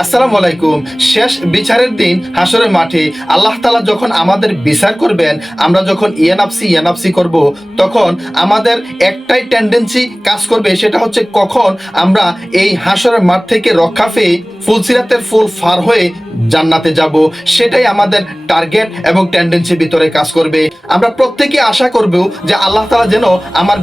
আসসালামু আলাইকুম। শেষ বিচারের দিন হাসরের মাঠে আল্লাহ তালা যখন আমাদের বিচার করবেন, আমরা যখন ইয়ানাপসি ইয়ানাপসি করব, তখন আমাদের একটাই টেন্ডেন্সি কাজ করবে সেটা হচ্ছে কখন আমরা এই হাসরের মাঠ থেকে রক্ষা পেয়ে ফুলসিরাতের ফুল ফার হয়ে জান্নাতে যাব। সেটাই আমাদের টার্গেট এবং টেন্ডেন্সি ভিতরে কাজ করবে। আমরা প্রত্যেকে আশা করব যে আল্লাহ তালা যেন আমার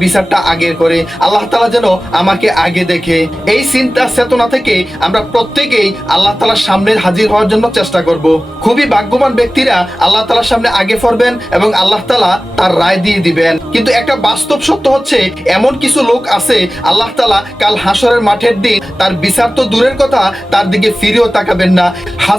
বিচারটা আগে করে, আল্লাহ তালা যেন আমাকে আগে দেখে। এই চিন্তা, চেতনা থেকে আমরা প্রত্যেকেই আল্লাহ তালার সামনে হাজির হওয়ার জন্য চেষ্টা করব। খুবই ভাগ্যবান ব্যক্তিরা আল্লাহ তালার সামনে আগে পড়বেন এবং আল্লাহ তালা তার রায় দিয়ে দিবেন। কিন্তু একটা বাস্তব সত্য হচ্ছে, এমন কিছু লোক আছে, আল্লাহ তালা কাল হাসরের মাঠের দিন তার বিচার তো দূরের কথা, তার দিকে ফিরেও তাকাবেন না।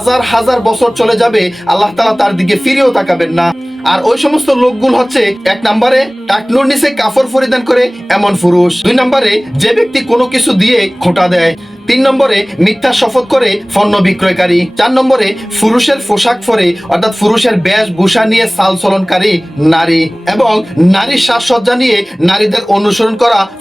হাজার হাজার বছর চলে যাবে, আল্লাহ তালা তার দিকে ফিরেও তাকাবেন না। আর ওই সমস্ত লোকগুলো হচ্ছে, এক নম্বরে টাকনুর নিচে কাফর পরিধান করে, এমন পুরুষ। দুই নম্বরে যে ব্যক্তি কোনো কিছু দিয়ে খোঁটা দেয় তিন নম্বরে মিথ্যা শপথ করে পণ্য বিক্রয়কারী। চার নম্বরে পুরুষের পোশাক পরে, অর্থাৎ পুরুষের বেশ ভূষা নিয়ে সাল চলনকারী নারী এবং নারীর সাজসজ্জা নিয়ে নারীদের অনুসরণ করা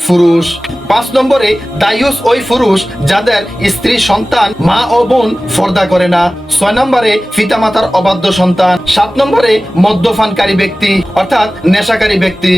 পুরুষ। পাঁচ নম্বরে দায়ুস ওই পুরুষ যাদের স্ত্রী সন্তান মা ও বোন ফর্দা করে না। ছয় নম্বরে পিতামাতার অবাধ্য সন্তান। সাত নম্বরে মদ্যপানকারী ব্যক্তি, অর্থাৎ নেশাকারী ব্যক্তি।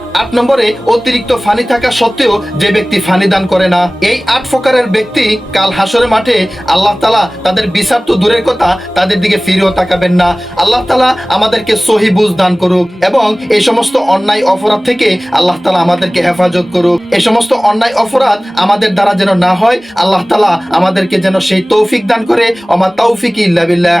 আট নম্বরে অতিরিক্ত ফানি থাকা সত্ত্বেও যে ব্যক্তি ফানি দান করে না। এই আট প্রকারের ব্যক্তি কাল হাসরের মাঠে আল্লাহ তালা তাদের বিচার তো দূরের কথা, তাদের দিকে ফিরেও তাকাবেন না। আল্লাহ তালা আমাদেরকে সহি বুঝ দান করুক এবং এই সমস্ত অন্যায় অপরাধ থেকে আল্লাহ তালা আমাদেরকে হেফাজত করুক। এই সমস্ত অন্যায় অপরাধ আমাদের দ্বারা যেন না হয়, আল্লাহ তালা আমাদেরকে যেন সেই তৌফিক দান করে। অমা তৌফিক ইল্লা বিল্লাহ।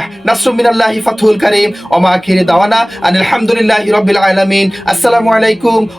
নাসরুম মিনাল্লাহি ফাতহুল কারীম। অমা আখিরি দাওয়ানা আলহামদুলিল্লাহি রাব্বিল আলামিন। আসসালামু আলাইকুম